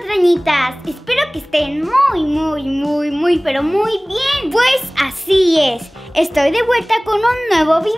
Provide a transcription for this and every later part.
patrañitas, espero que estén muy, muy, muy, muy, pero muy bien. Pues así es, estoy de vuelta con un nuevo video.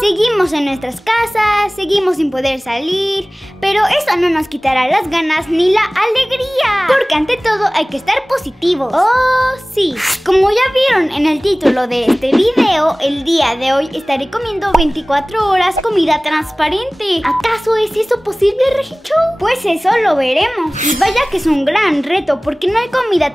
Seguimos en nuestras casas, seguimos sin poder salir, pero eso no nos quitará las ganas ni la alegría. Porque ante todo hay que estar positivos. Oh, sí. Como ya vieron en el título de este video, el día de hoy estaré comiendo 24 horas comida transparente. ¿Acaso es eso posible, Regicho? Pues eso lo veremos. Vaya que es un gran reto porque no hay comida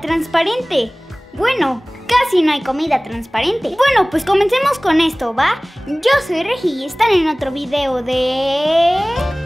transparente. Bueno, casi no hay comida transparente. Bueno, pues comencemos con esto, ¿va? Yo soy Regi y están en otro video de...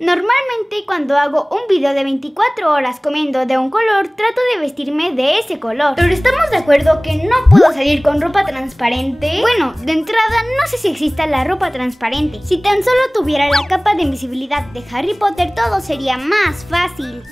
Normalmente cuando hago un video de 24 horas comiendo de un color, trato de vestirme de ese color. Pero estamos de acuerdo que no puedo salir con ropa transparente. Bueno, de entrada no sé si exista la ropa transparente. Si tan solo tuviera la capa de invisibilidad de Harry Potter, todo sería más fácil.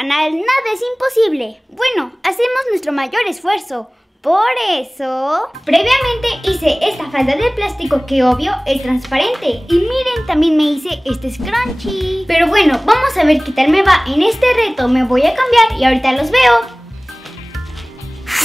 Canal nada es imposible. Bueno, hacemos nuestro mayor esfuerzo. Por eso, previamente hice esta falda de plástico que obvio es transparente. Y miren, también me hice este scrunchie. Pero bueno, vamos a ver qué tal me va en este reto. Me voy a cambiar y ahorita los veo.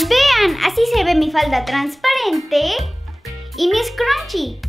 Vean, así se ve mi falda transparente y mi scrunchie.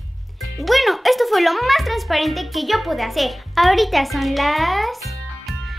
Bueno, esto fue lo más transparente que yo pude hacer. Ahorita son las...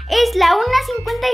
Es la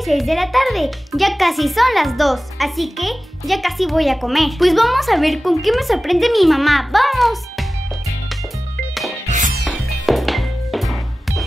1.56 de la tarde. Ya casi son las 2. Así que ya casi voy a comer. Pues vamos a ver con qué me sorprende mi mamá. ¡Vamos!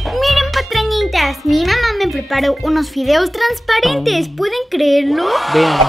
Miren, patrañitas. Mi mamá me preparó unos fideos transparentes. ¿Pueden creerlo? Vean.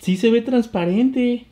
Sí se ve transparente.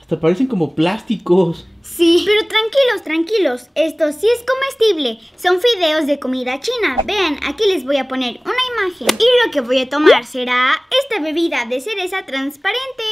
Hasta parecen como plásticos. Sí. Pero tranquilos, tranquilos. Esto sí es comestible. Son fideos de comida china. Vean, aquí les voy a poner una imagen. Y lo que voy a tomar será esta bebida de cereza transparente.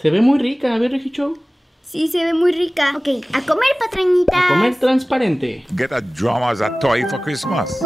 Se ve muy rica. A ver, Regicho. Sí, se ve muy rica. Ok, a comer, patrañitas. A comer transparente. Get a drum as a toy for Christmas.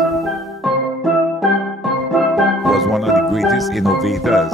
Was one of the greatest innovators.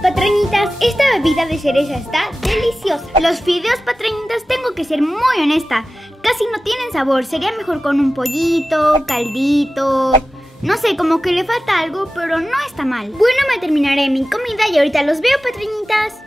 Patrañitas, esta bebida de cereza está deliciosa. Los fideos, patrañitas, tengo que ser muy honesta. Casi no tienen sabor. Sería mejor con un pollito, caldito. No sé, como que le falta algo, pero no está mal. Bueno, me terminaré mi comida y ahorita los veo, patrañitas.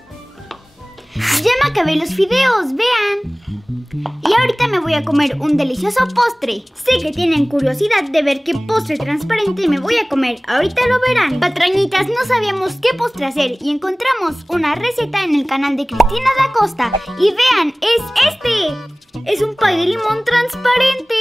Ya me acabé los fideos, vean. Y ahorita me voy a comer un delicioso postre. Sé que tienen curiosidad de ver qué postre transparente me voy a comer. Ahorita lo verán. Patrañitas, no sabíamos qué postre hacer y encontramos una receta en el canal de Cristina da Costa. Y vean, es este. Es un pay de limón transparente.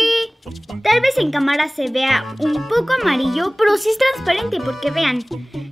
Tal vez en cámara se vea un poco amarillo, pero sí es transparente porque vean,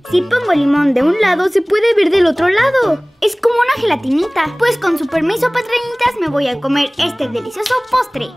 si pongo limón de un lado se puede ver del otro lado. Es como una gelatinita. Pues con su permiso, patrañitas, me voy a comer este delicioso postre.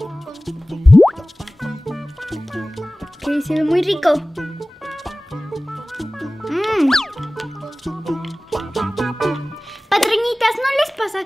Que se ve muy rico.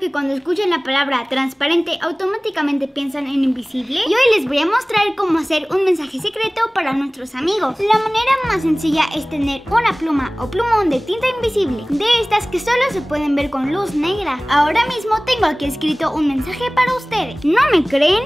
Que cuando escuchan la palabra transparente automáticamente piensan en invisible? Y hoy les voy a mostrar cómo hacer un mensaje secreto para nuestros amigos. La manera más sencilla es tener una pluma o plumón de tinta invisible, de estas que solo se pueden ver con luz negra. Ahora mismo tengo aquí escrito un mensaje para ustedes. ¿No me creen?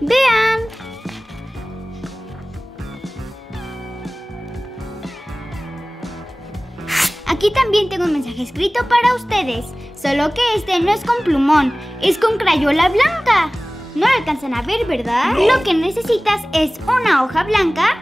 Vean. Aquí también tengo un mensaje escrito para ustedes, solo que este no es con plumón, es con crayola blanca. No lo alcanzan a ver, ¿verdad? Lo que necesitas es una hoja blanca,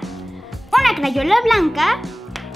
una crayola blanca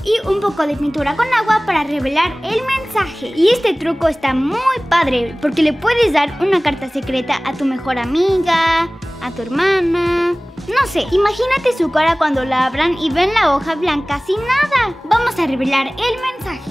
y un poco de pintura con agua para revelar el mensaje. Y este truco está muy padre porque le puedes dar una carta secreta a tu mejor amiga, a tu hermana. No sé, imagínate su cara cuando la abran y ven la hoja blanca sin nada. Vamos a revelar el mensaje.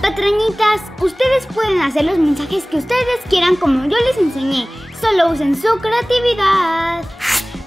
Patrañitas, ustedes pueden hacer los mensajes que ustedes quieran como yo les enseñé. Solo usen su creatividad.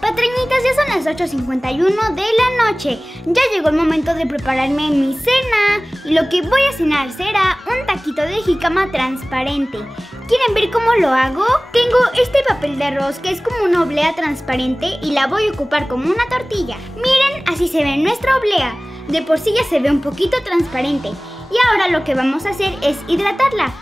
Patrañitas, ya son las 8.51 de la noche. Ya llegó el momento de prepararme mi cena. Y lo que voy a cenar será un taquito de jicama transparente. ¿Quieren ver cómo lo hago? Tengo este papel de arroz que es como una oblea transparente y la voy a ocupar como una tortilla. Miren, así se ve nuestra oblea. De por sí ya se ve un poquito transparente. Y ahora lo que vamos a hacer es hidratarla.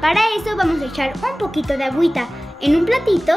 Para eso vamos a echar un poquito de agüita en un platito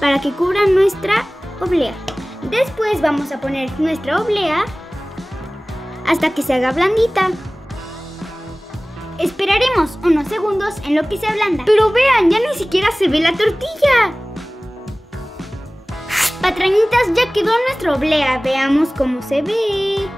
para que cubra nuestra oblea. Después vamos a poner nuestra oblea hasta que se haga blandita. Esperaremos unos segundos en lo que se ablanda. Pero vean, ya ni siquiera se ve la tortilla. Patrañitas, ya quedó nuestra oblea. Veamos cómo se ve.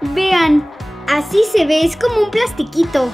Vean, así se ve, es como un plastiquito.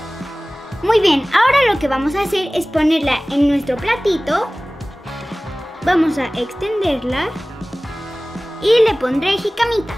Muy bien, ahora lo que vamos a hacer es ponerla en nuestro platito. Vamos a extenderla y le pondré jicamita.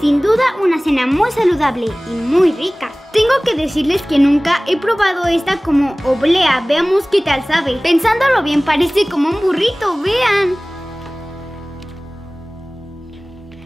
Sin duda una cena muy saludable y muy rica. Tengo que decirles que nunca he probado esta como oblea. Veamos qué tal sabe. Pensándolo bien parece como un burrito, vean.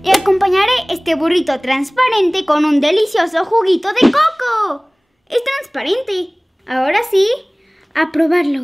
Y acompañaré este burrito transparente con un delicioso juguito de coco. Es transparente. Ahora sí, a probarlo.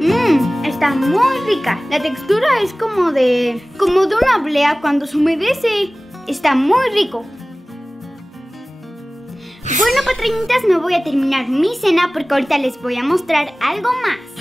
Mmm, está muy rica. La textura es como de... como de una oblea cuando se humedece. Está muy rico. Bueno, patrañitas, no voy a terminar mi cena porque ahorita les voy a mostrar algo más.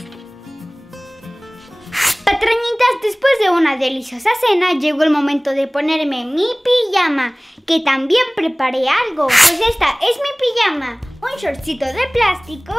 De una deliciosa cena, llegó el momento de ponerme mi pijama, que también preparé algo. Pues esta es mi pijama, un shortcito de plástico,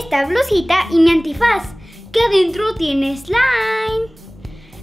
esta blusita y mi antifaz, que adentro tiene slime.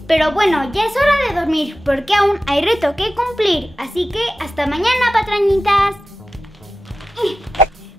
Pero bueno, ya es hora de dormir, porque aún hay reto que cumplir. Así que hasta mañana, patrañitas.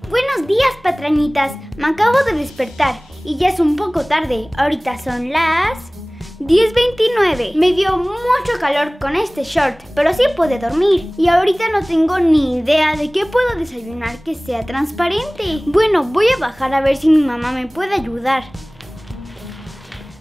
Buenos días, patrañitas. Me acabo de despertar y ya es un poco tarde. Ahorita son las 10.29. Me dio mucho calor con este short, pero sí pude dormir. Y ahorita no tengo ni idea de qué puedo desayunar que sea transparente. Bueno, voy a bajar a ver si mi mamá me puede ayudar.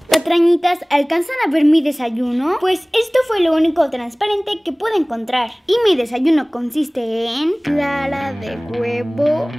Patrañitas, ¿alcanzan a ver mi desayuno? Pues esto fue lo único transparente que pude encontrar. Y mi desayuno consiste en clara de huevo,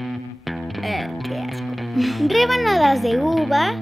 eh, qué asco. rebanadas de uva,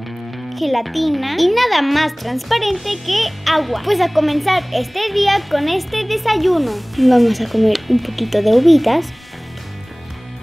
gelatina y nada más transparente que agua. Pues a comenzar este día con este desayuno. Vamos a comer un poquito de uvitas.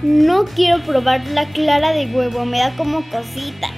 No quiero probar la clara de huevo, me da como cosita.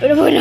Pero bueno,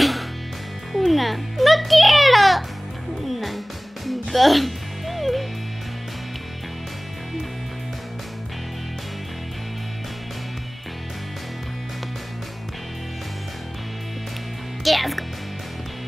una. ¡No quiero! Una. Dos.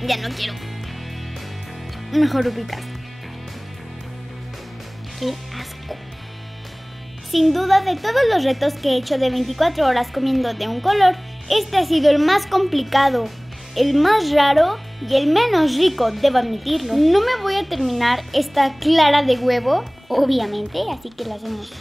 Ya no quiero. Mejor ubitas. ¡Qué asco! Sin duda, de todos los retos que he hecho de 24 horas comiendo de un color, este ha sido el más complicado, el más raro y el menos rico, debo admitirlo. No me voy a terminar esta clara de huevo, obviamente, así que la hacemos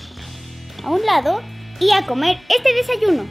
a un lado y a comer este desayuno.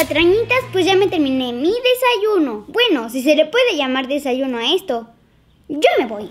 Patrañitas, pues ya me terminé mi desayuno. Bueno, si se le puede llamar desayuno a esto. Yo me voy.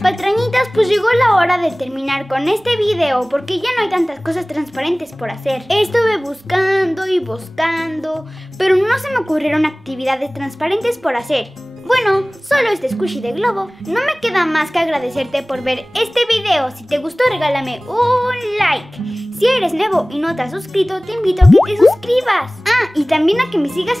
Patrañitas, pues llegó la hora de terminar con este video porque ya no hay tantas cosas transparentes por hacer. Estuve buscando y buscando, pero no se me ocurrieron actividades transparentes por hacer. Bueno, solo este squishy de globo. No me queda más que agradecerte por ver este video. Si te gustó, regálame un like. Si eres nuevo y no te has suscrito, te invito a que te suscribas. Ah, y también a que me sigas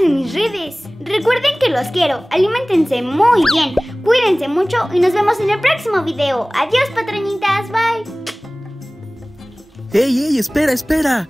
en mis redes. Recuerden que los quiero, alimentense muy bien, cuídense mucho y nos vemos en el próximo video. Adiós, patrañitas, bye. ¡Ey, ey! Espera, espera.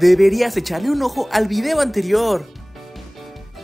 Deberías echarle un ojo al video anterior.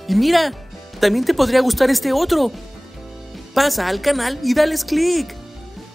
Y mira, también te podría gustar este otro. Pasa al canal y dales click.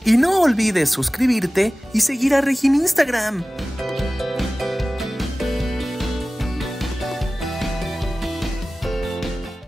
Y no olvides suscribirte y seguir a Regi en Instagram.